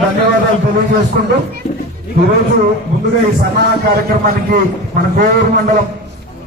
ధన్యవాదాలు తెలియజేసుకుంటూ ఈరోజు ముందుగా ఈ సన్నాహ కార్యక్రమానికి మన కోవూరు మండలం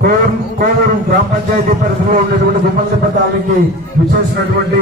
కోవూరు కోవూరు గ్రామ పంచాయతీ పరిధిలో ఉన్నటువంటి గుమ్మల కాలనీకి విచ్చేసినటువంటి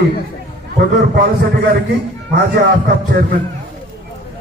కొల్లూరు పాలశెట్టి గారికి మాజీ ఆఫ్కాప్ చైర్మన్.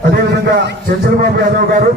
అదేవిధంగా చంచలబాబు యాదవ్ గారు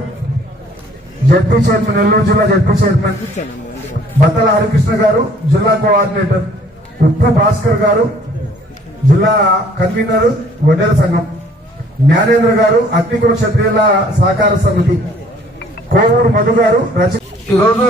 జడ్పీ చైర్మన్ నెల్లూరు జిల్లా జడ్పీ చైర్మన్ బత్తల హరికృష్ణ గారు జిల్లా కోఆర్డినేటర్ ఉప్పు భాస్కర్ గారు జిల్లా కన్వీనర్ వడ్డెల సంఘం. జ్ఞానేంద్ర గారు అగ్నికుల క్షత్రియుల సహకార సమితి. కోవూరు మధు గారు ఈరోజు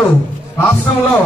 రాష్ట్రంలో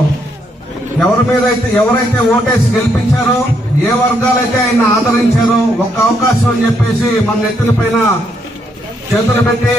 ఎవరి మీద అయితే ఎవరైతే ఓటేసి గెలిపించారో ఏ వర్గాలైతే ఆయన ఆదరించారో ఒక్క అవకాశం అని చెప్పేసి మన నెత్తుల పైన చేతులు పెట్టి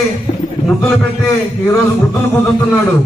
ముద్దులు పెట్టి ఈ రోజు ముద్దులు కుదురుతున్నాడు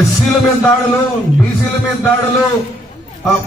ఎస్సీల మీద దాడులు బీసీల మీద దాడులు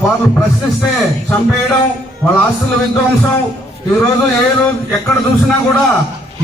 వాళ్ళు ప్రశ్నిస్తే చంపేయడం వాళ్ళ ఆస్తుల విధ్వంసం. ఈ రోజు ఏ రోజు ఎక్కడ చూసినా కూడా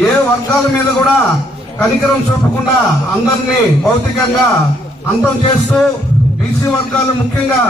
ఏ వర్గాల మీద కూడా కనికరం చూపకుండా అందరినీ భౌతికంగా అంతం చేస్తూ బీసీ వర్గాలు ముఖ్యంగా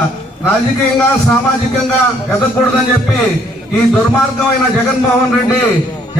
రాజకీయంగా సామాజికంగా ఎదగకూడదని చెప్పి ఈ దుర్మార్గమైన జగన్మోహన్ రెడ్డి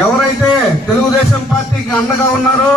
ఎవరైతే తెలుగుదేశం పార్టీకి అండగా ఉన్నారో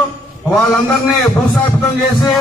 వాళ్ళందరినీ భూస్థాపితం చేసి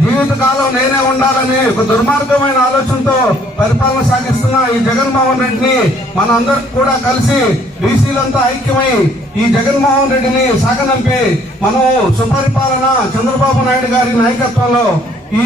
జీవితకాలం నేనే ఉండాలని ఒక దుర్మార్గమైన ఆలోచనతో పరిపాలన సాగిస్తున్న ఈ జగన్మోహన్ రెడ్డిని మనందరం కూడా కలిసి బీసీలంతా ఐక్యమై ఈ జగన్మోహన్ రెడ్డిని సాగనంపి మనం సుపరిపాలన చంద్రబాబు నాయుడు గారి నాయకత్వంలో ఈ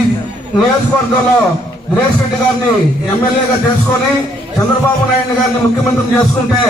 నియోజకవర్గంలో దినేష్ రెడ్డి గారిని ఎమ్మెల్యేగా చేసుకొని చంద్రబాబు నాయుడు గారిని ముఖ్యమంత్రి చేసుకుంటే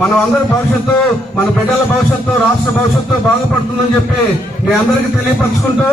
మనం అందరి భవిష్యత్తు మన బిడ్డల భవిష్యత్తు రాష్ట్ర భవిష్యత్తు బాగుపడుతుందని చెప్పి మీ అందరికీ తెలియపరచుకుంటూ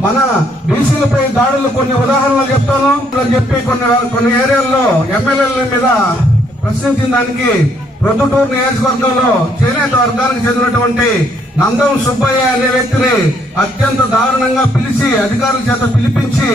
మన బీసీలపై దాడులు కొన్ని ఉదాహరణలు చెప్తాను. అని చెప్పి కొన్ని కొన్ని ఏరియాల్లో ఎమ్మెల్యేల మీద ప్రశ్నించిన దానికి ప్రొద్దుటూరు నియోజకవర్గంలో చేనేత వర్గానికి చెందినటువంటి నందం సుబ్బయ్య అనే వ్యక్తిని అత్యంత దారుణంగా పిలిచి అధికారుల చేత పిలిపించి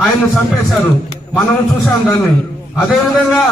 ఆయన్ని చంపేశారు. మనం చూశాం దాన్ని. అదేవిధంగా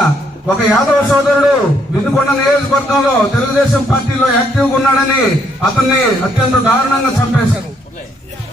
ఒక యాదవ సోదరుడు వినుకొండ నియోజకవర్గంలో తెలుగుదేశం పార్టీలో యాక్టివ్గా ఉన్నాడని అతన్ని అత్యంత దారుణంగా చంపేశారు.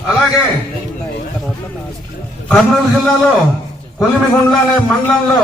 అలాగే కర్నూలు జిల్లాలో కొలిమిగుండ్ల అనే మండలంలో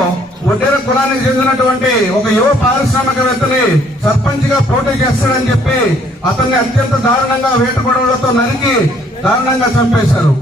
ఒడ్డేర కులానికి చెందినటువంటి ఒక యువ పారిశ్రామికవేత్తని సర్పంచ్గా పోటీ చేస్తాడని చెప్పి అతన్ని అత్యంత దారుణంగా వేటుకోవడంతో నరికి దారుణంగా చంపేశారు.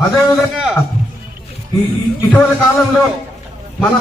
అదేవిధంగా ఈ- ఇటీవల కాలంలో మన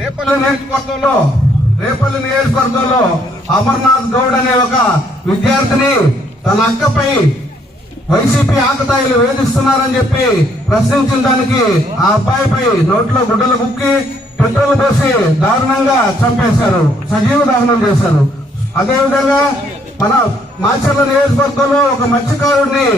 రేపల్లి నియోజకవర్గంలో రేపల్లి నియోజకవర్గంలో అమర్నాథ్ గౌడ్ అనే ఒక విద్యార్థిని తన అక్కపై వైసీపీ ఆకతాయిలు వేధిస్తున్నారని చెప్పి ప్రశ్నించిన దానికి ఆ అబ్బాయిపై నోట్లో గుడ్డలు కుక్కి పెట్రోల్ పోసి దారుణంగా చంపేశారు సజీవ దహనం చేశారు. అదేవిధంగా మన మాచర్ల నియోజకవర్గంలో ఒక మత్స్యకారుడిని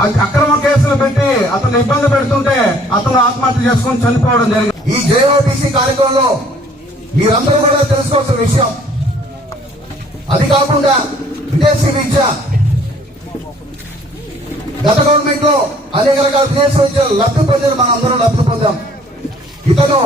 అక్రమ కేసులు పెట్టి అతను ఇబ్బంది పెడుతుంటే అతను ఆత్మహత్య చేసుకుని చనిపోవడం జరిగింది. ఈ జేఓబీసీ కార్యక్రమంలో మీరందరూ కూడా తెలుసుకోవాల్సిన విషయం. అది కాకుండా విదేశీ విద్య. గత గవర్నమెంట్లో అనేక రకాల విదేశీ విద్య లబ్ధి పొందారు మనం అందరం లబ్ధి పొందాం. ఇతను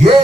ఏ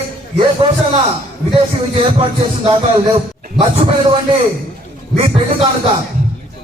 ఏ కోసైన విదేశీ విద్య ఏర్పాటు చేసిన దాఖలాలు లేవు. మర్చిపోయినటువంటి మీ పెళ్ళి కానుక.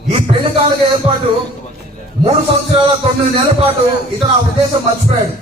ఈ పెళ్ళి కానుక ఏర్పాటు మూడు సంవత్సరాల తొమ్మిది నెలల పాటు ఇతను ఆ ఉద్దేశం మర్చిపోయాడు.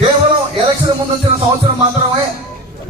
కేవలం ఎలక్షన్ ముందు వచ్చిన సంవత్సరం మాత్రమే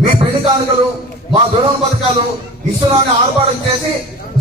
మీ పెళ్ళి కానుకలు మా దూరం పథకాలు ఇస్తున్నామని ఆర్పాటు చేసి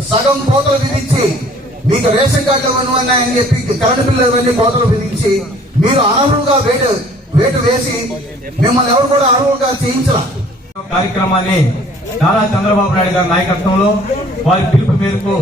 సగం కోతలు విధించి మీకు రేషన్ కార్డు ఉన్నాయని చెప్పి కరెంటు బిల్లు ఇవన్నీ కోతలు విధించి మీరు అనర్హులుగా వేటు వేటు వేసి మిమ్మల్ని ఎవరు కూడా అనర్హులుగా చేయించాల. కార్యక్రమాన్ని నారా చంద్రబాబు నాయుడు గారి నాయకత్వంలో వారి పిలుపు మేరకు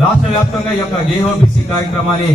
రాష్ట్ర వ్యాప్తంగా ఈ యొక్క జేఓబీసీ కార్యక్రమాన్ని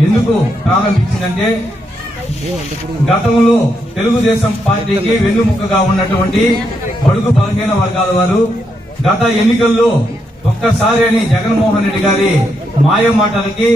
ఎందుకు ప్రారంభించిందంటే గతంలో తెలుగుదేశం పార్టీకి వెన్నుముక్కగా ఉన్నటువంటి బడుగు బలహీన వర్గాల వారు గత ఎన్నికల్లో ఒక్కసారి అని జగన్మోహన్ రెడ్డి గారి మాయ మాటలకి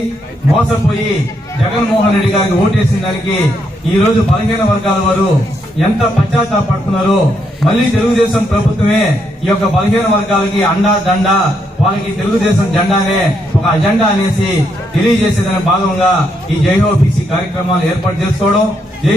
మోసపోయి జగన్మోహన్ రెడ్డి గారికి ఓటేసిన దానికి ఈ రోజు బలహీన వర్గాల వారు ఎంత పశ్చాత్తాపడుతున్నారో మళ్ళీ తెలుగుదేశం ప్రభుత్వమే ఈ యొక్క బలహీన వర్గాలకి అండా దండా వాళ్ళకి తెలుగుదేశం జెండానే ఒక అజెండా అనేసి తెలియజేసేదని భాగంగా ఈ జైహోబీసీ కార్యక్రమాలు ఏర్పాటు చేసుకోవడం జై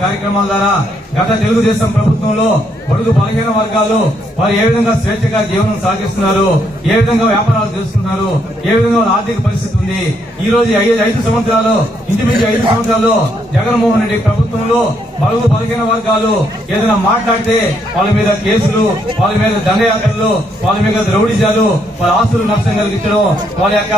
కార్యక్రమాల ద్వారా గత తెలుగుదేశం ప్రభుత్వంలో పొడుగు బలహీన వర్గాలు వారు ఏ విధంగా స్వేచ్ఛగా జీవనం సాగిస్తున్నారు ఏ విధంగా వ్యాపారాలు చేస్తున్నారు ఏ విధంగా ఆర్థిక పరిస్థితి ఉంది? ఈ రోజు ఐదు ఐదు సంవత్సరాలు ఇంచుమించు ఐదు సంవత్సరాలు జగన్మోహన్ రెడ్డి ప్రభుత్వంలో బలుగు బలహీన వర్గాలు ఏదైనా మాట్లాడితే వాళ్ళ మీద కేసులు వాళ్ళ మీద దండయాత్రలు వాళ్ళ మీద రౌడిజాలు వాళ్ళ ఆస్తులు నష్టం కలిగించడం వాళ్ళ యొక్క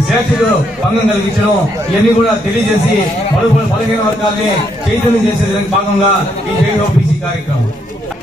స్వేచ్ఛలు భంగం కలిగించడం ఇవన్నీ కూడా తెలియజేసి బలుగు బలహీన వర్గాల్ని చైతన్యం చేసే భాగంగా ఈ జైఓబీసీ కార్యక్రమం.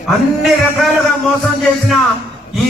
అన్ని రకాలుగా మోసం చేసిన ఈ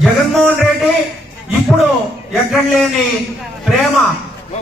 జగన్మోహన్ రెడ్డి ఇప్పుడు ఎక్కడ లేని ప్రేమ.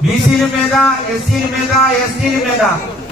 బీసీల మీద ఎస్సీల మీద ఎస్టీల మీద.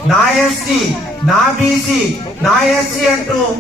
నా ఎస్టీ నా బీసీ నా ఎస్సీ అంటూ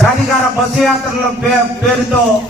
సాధికార బస్సు యాత్రల పే- పేరుతో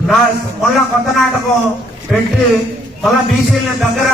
నా మొన్న కొత్త నాటకం పెట్టి మళ్ళా బీసీల దగ్గర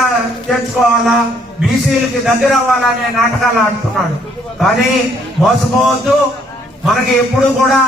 తెచ్చుకోవాలా బీసీలకి దగ్గర అవ్వాలనే నాటకాలు ఆడుతున్నాడు. కానీ మోసపోవద్దు. మనకి ఎప్పుడు కూడా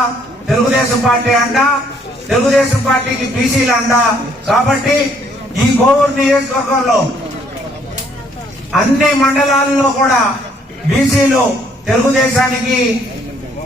తెలుగుదేశం పార్టీ అండ తెలుగుదేశం పార్టీకి బీసీలు అండ. కాబట్టి ఈ కోవూరు నియోజకవర్గంలో అన్ని మండలాల్లో కూడా బీసీలు తెలుగుదేశానికి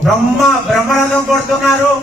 బ్రహ్మ బ్రహ్మరథం కొడుతున్నారు.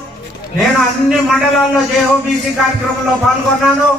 నేను అన్ని మండలాల్లో జేహో బీసీ కార్యక్రమంలో పాల్గొన్నాను.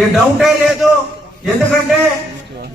ఈ డౌటే లేదు. ఎందుకంటే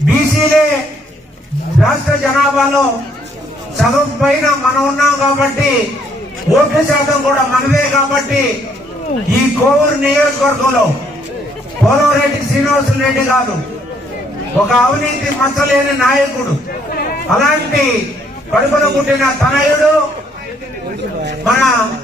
బీసీలే రాష్ట్ర జనాభాలో సగం పైన మనం ఉన్నాం కాబట్టి ఓట్ల శాతం కూడా మనదే కాబట్టి ఈ కోవూరు నియోజకవర్గంలో పోలవరెడ్డి శ్రీనివాసులు రెడ్డి గారు ఒక అవినీతి మచ్చలేని నాయకుడు. అలాంటి కడుపున పుట్టిన తనయుడు మన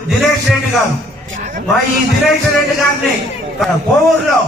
దినేష్ రెడ్డి గారు. మా ఈ దినేష్ రెడ్డి గారిని కోవూరులో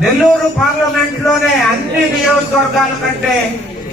నెల్లూరు పార్లమెంట్లోనే అన్ని నియోజకవర్గాల కంటే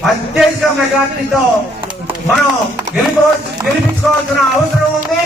అత్యధిక మెజార్టీతో మనం గెలుపవచ్చు గెలిపించుకోవాల్సిన అవసరం ఉంది.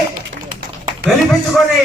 గెలిపించుకొని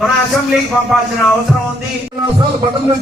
మన అసెంబ్లీకి పంపాల్సిన అవసరం ఉంది. సార్లు బట్టలు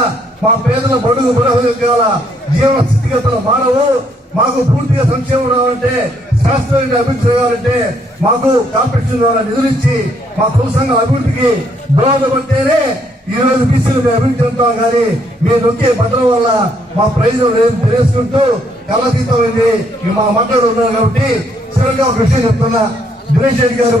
మా పేదల బడుగు బలహీన జీవన స్థితిగతులు మానవు మాకు పూర్తిగా సంక్షేమం రావాలంటే శాస్త్రీయ అభివృద్ధి చేయాలంటే మాకు కాంపిటీషన్ ద్వారా నిధులు ఇచ్చి మా కుల సంఘం అభివృద్ధికి దోహదపడితేనే ఈ రోజు బీసీలు మేము అభివృద్ధి చెందుతాం కానీ మీరు నొక్కే బట్టల వల్ల మా ప్రయోజనం లేదు తెలుసుకుంటూ కళ్ళతీతమైంది ఇవి మా మాట్లాడు ఉన్నారు కాబట్టి చివరిగా ఒక విషయం చెప్తున్నా. దినేష్ రెడ్డి గారు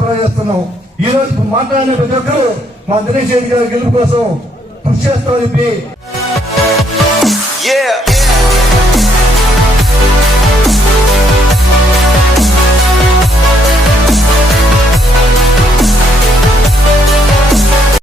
ప్రయాణిస్తున్నాం ఈ రోజు మాట్లాడిన ప్రతి ఒక్కరు మా దినేష్ రెడ్డి గారి గెలుపు కోసం కృషి చేస్తామని చెప్పి